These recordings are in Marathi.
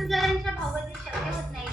समजणाऱ्यांच्या भावगतीत शक्य होत नाही.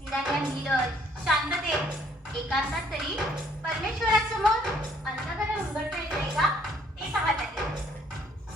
निदान या नीरज शांततेत एकांतात तरी परमेश्वरासमोर अंतकरण उघडता येते का? ते पाहत आहे.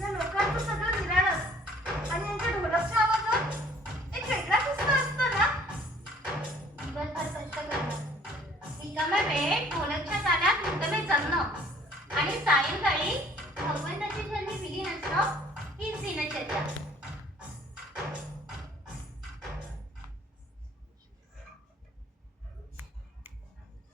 या लोकांचं सगळं निराळच आणि यांच्या ढोलकच्या आवाजात एक वेगळाच उत्साह असतो ना? दिवसभर कष्ट करणं रिकाम्या वेळेत ढोलकच्या तालात मुक्तमे जगणं आणि सायंकाळी भगवंताची जन्मी विलीन असणं हीच दिनचर्या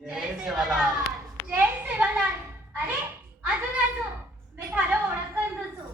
जय सेवालाल जय सेवालाल अरे अजून अजून. मी थारो ओळखन तुझो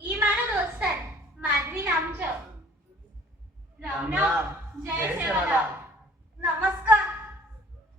ई मारो दोस्तन माधवी नामचं राम राम. जय सेवालाल नमस्कार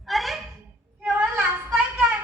अरे एवढं लाजताय काय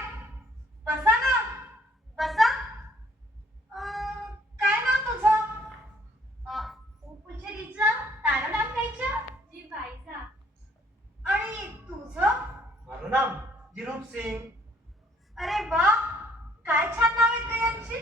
बसा ना बसा अं, काय नाव तुझं उपचरीचं तारं नाम कायचं जी बाईचा आणि तुझं माझं नाम जिरूप सिंग अरे वा काय छान नाव आहेत ग यांची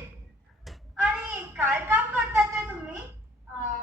आणि काय काम करतात ते तुम्ही अं,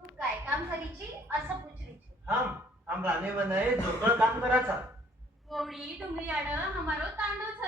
तू काय काम करीची असं पुचरीची हम राणे बनाए जोकर काम करायचा. कोवळी डुंगरी आड हमारो तांदूच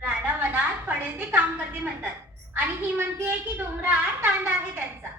राणा वनात पडेल ते काम करते म्हणतात. आणि ही म्हणते की डोंगरात तांडा आहे त्यांचा.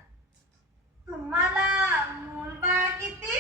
तुम्हाला मूलबाळ किती?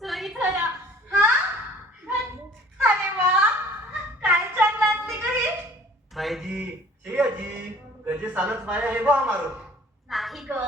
सोयी खरा हा? अरे वा! काय छान लागते ग ही माहिती शेयाजी गजे सालच माया हे बा मारो नाही ग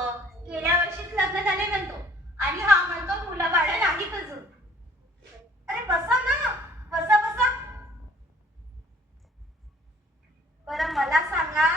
गेल्या वर्षीच लग्न झाले म्हणतो आणि हा म्हणतो मुला बाळ नाहीत अजून अरे बसा ना बसा बसा बरं मला सांगा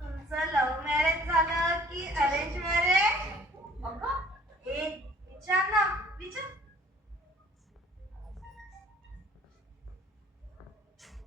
तुमचं लव्ह मॅरेज झालं की अरेंज मॅरेज अगं ए विचार ना विचार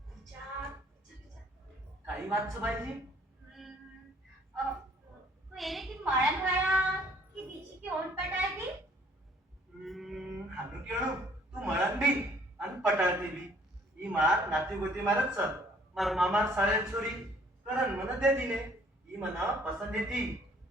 विचार विचार, विचार. काही वाच पाहिजे? अं, तू मळण बी आणि पटाळते बी ही मार नाती गोती मारत चल. मार मामार साळेल चोरी करण म्हण दे दिले ही म्हण पसंत येते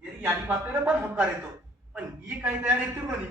यरी यादी बापेला पण होकार येतो. पण ही काही तयार येते कोणी?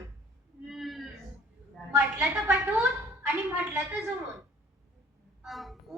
म्हटलं तर पटवून आणि म्हटलं तर जुळून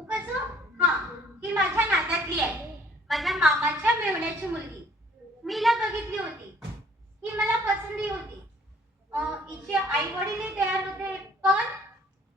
कसं? हा. ही माझ्या नात्यातली आहे. माझ्या मामाच्या मेवण्याची मुलगी. मीला बघितली होती. ही मला पसंती होती. अं, हिचे आई वडील तयार होते पण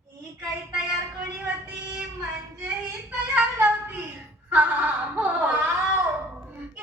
ही काही तयार कोणी होती? म्हणजे ही तयार नव्हती. हा हो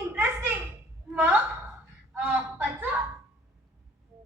इंटरेस्टिंग मग अं, पच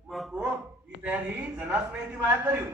मग हो ही तयारी जनास नाही ती माया करीव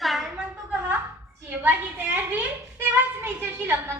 काय म्हणतो का हा जेव्हा ही तयार होईल तेव्हाच मी हिच्याशी लग्न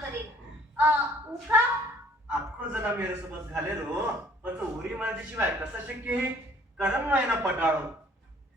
करेन अं, उखा अख्खो जना मेरेसोबत घालेलो पण तो उरी माझ्याशिवाय कसं शक्य हे करण नाही ना पटाळो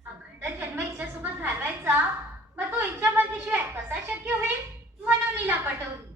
अखंड जन्म हिच्यासोबत घालवायचा. मग तो हिच्या मर्जीशिवाय कसा शक्य होईल? म्हणून हिला पटवली.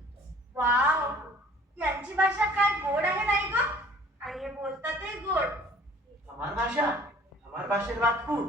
वाव. यांची भाषा काय गोड आहे नाही ग? आणि हे बोलतात ते गोड. हमार भाषा हमार भाषेत वाचकू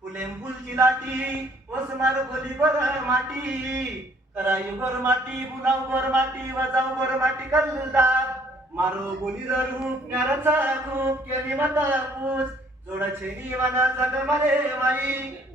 फुलेम फुलची लाटी वस मार बोली बर माटी. कराई बर माटी बुलाव बर माटी वजाव बर माटी कल्लार मारो बोली जरू ज्ञानाचा खूप केली मता पूज. जोड छेनी वाना जग मरे माई.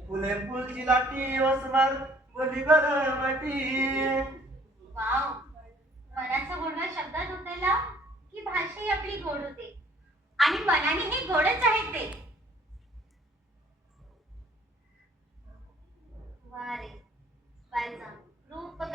फुले फुलची लाटी वसमार बोली बर माटी वाव. मनाचा गोडवा शब्दात उतरला की भाषाही आपली गोड होते. आणि मनाने हे गोडच आहे ते.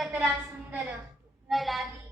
कतरा सुंदर न लागी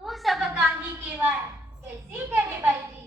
तू सब काही केवाय कैसी कहे बाईजी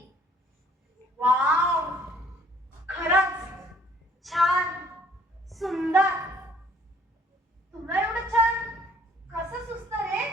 वाव! खरंच छान सुंदर. तुला एवढं छान कसं सुचतं रे?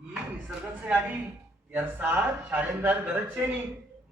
ही निसर्गाचे आधी यासार शाळेंदार गरज शेनी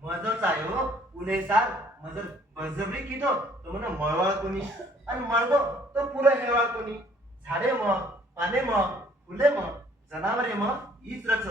मजच आयो उले सार. मजर बळजबरी कितो तो म्हण मळवाळ कोणी. आणि मळगो तो पुरं हेवाळ कोणी. झाडे मग. पाने मग फुले मग जनावरे मग हीच रच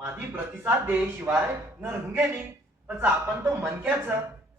मादी प्रतिसाद दे शिवाय न रुंगेनी आपण तो मनक्याच.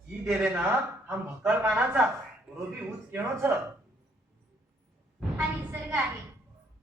ही देवे ना हा मकर मानाचा. रोबी ऊच केणोच हा निसर्ग आहे.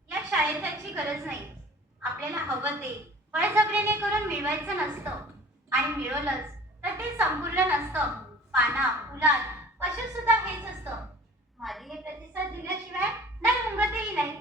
या शाळेत त्याची गरज नाही. आपल्याला हवं ते बळजबरीने करून मिळवायचं नसतं. आणि मिळवलंच तर ते संपूर्ण नसतं. पाना फुलात पशु सुद्धा हेच असतं. मादीने प्रतिसाद दिल्याशिवाय नाही मुंगतही नाही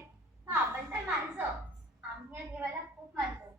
मग आपण तर माणसं आम्ही या देवाला खूप मानतो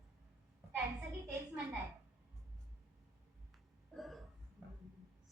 त्यांचंही तेच म्हणणं आहे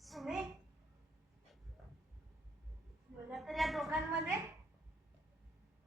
सुने मला तर या दोघांमध्ये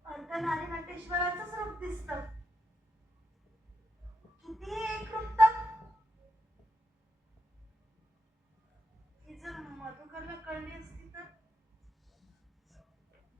अर्धनारी नटेश्वराचंच रूप दिसत किती एकरूपता ही जर मधुकरला कळली असती तर?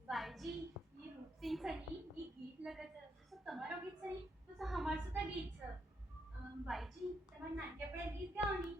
बाईजी ये रूपसिंह सही ये गीत लगत सब तुम्हारो गीत सनी तो सब हमार सुता गीत सब बाईजी तुम्हारे नानके पड़े गीत गाओनी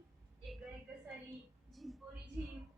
एक एक सरी झिंपोरी झिंप.